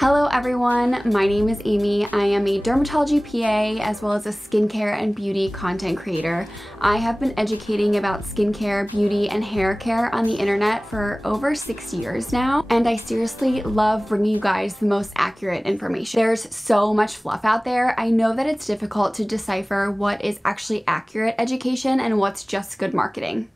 Hello everyone, my name is Amy. I am a dermatology PA as well as a skincare and beauty content creator. I have been educating about skincare, beauty, and hair care on the internet for over six years now, and I seriously love bringing you guys the most accurate information. There's so much fluff out there. I know that it's difficult to decipher what is actually accurate education and what's just good marketing.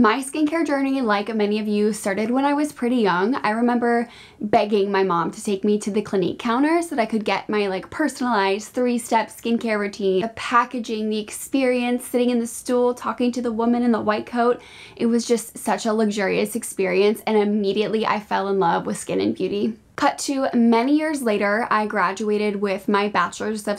My skincare journey, like many of you, started when I was pretty young. I remember begging my mom to take me to the Clinique counter so that I could get my like personalized three-step skincare routine. The packaging, the experience, sitting in the stool, talking to the woman in the white coat. It was just such a luxurious experience and immediately I fell in love with skin and beauty. Cut to many years later, I graduated with my Bachelor's of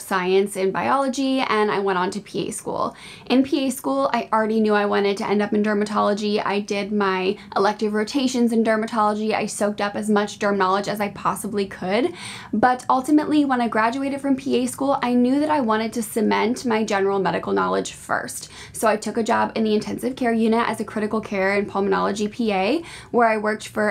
Science in Biology and I went on to PA school. In PA school, I already knew I wanted to end up in dermatology. I did my elective rotations in dermatology. I soaked up as much derm knowledge as I possibly could. But ultimately, when I graduated from PA school, I knew that I wanted to cement my general medical knowledge first. So I took a job in the intensive care unit as a critical care and pulmonology PA, where I worked for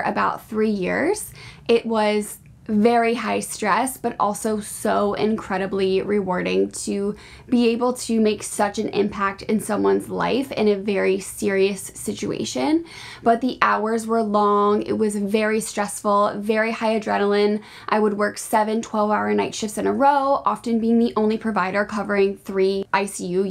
about three years. It was very high stress, but also so incredibly rewarding to be able to make such an impact in someone's life in a very serious situation. But the hours were long, it was very stressful, very high adrenaline. I would work seven 12 hour night shifts in a row, often being the only provider covering three ICU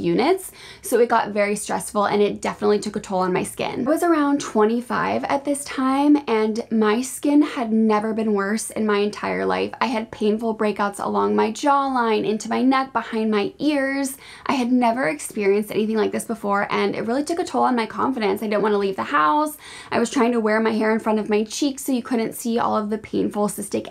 units. So it got very stressful and it definitely took a toll on my skin. I was around 25 at this time and my skin had never been worse in my entire life. I had painful breakouts along my jawline, into my neck, behind my ears. I had never experienced anything like this before and it really took a toll on my confidence. I didn't want to leave the house. I was trying to wear my hair in front of my cheeks so you couldn't see all of the painful cystic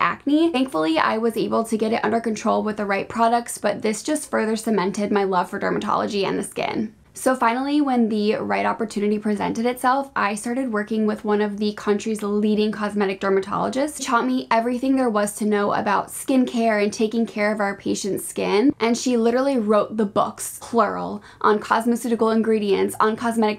acne. Thankfully, I was able to get it under control with the right products, but this just further cemented my love for dermatology and the skin. So finally, when the right opportunity presented itself, I started working with one of the country's leading cosmetic dermatologists. Taught me everything there was to know about skincare and taking care of our patient's skin. And she literally wrote the books, plural, on cosmeceutical ingredients, on cosmetic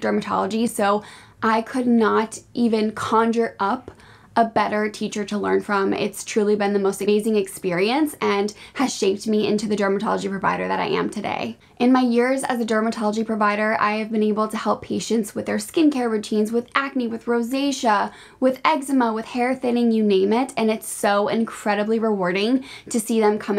dermatology. So I could not even conjure up a better teacher to learn from. It's truly been the most amazing experience and has shaped me into the dermatology provider that I am today. In my years as a dermatology provider, I have been able to help patients with their skincare routines, with acne, with rosacea, with eczema, with hair thinning, you name it, and it's so incredibly rewarding to see them come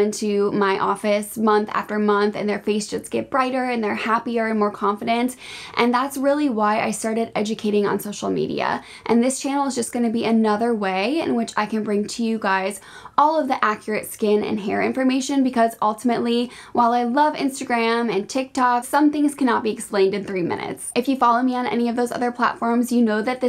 into my office month after month and their face just get brighter and they're happier and more confident. And that's really why I started educating on social media. And this channel is just gonna be another way in which I can bring to you guys all of the accurate skin and hair information because ultimately, while I love Instagram and TikTok, some things cannot be explained in three minutes. If you follow me on any of those other platforms, you know that the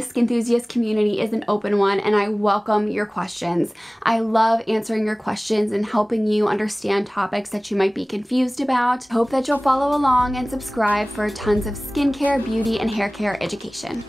Skinthusiast community is an open one and I welcome your questions. I love answering your questions and helping you understand topics that you might be confused about. Hope that you'll follow along and subscribe for tons of skincare, beauty, and hair care education.